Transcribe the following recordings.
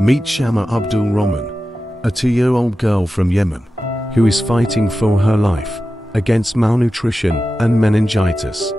Meet Shamah Abdulrahman, a two-year-old girl from Yemen, who is fighting for her life against malnutrition and meningitis.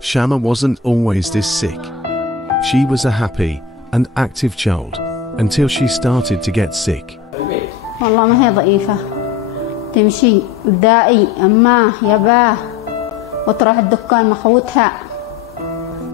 Shamah wasn't always this sick. She was a happy and active child until she started to get sick.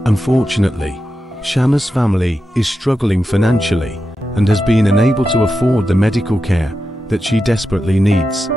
Unfortunately, Shamah's family is struggling financially and has been unable to afford the medical care that she desperately needs.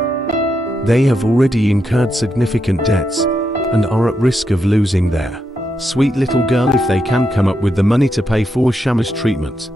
They have already incurred significant debts and are at risk of losing their sweet little girl if they can come up with the money to pay for Shamah's treatment.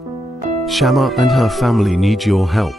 Shamah and her family need your help.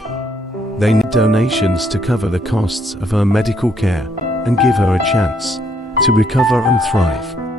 They need donations to cover the costs of her medical care and give her a chance to recover and thrive.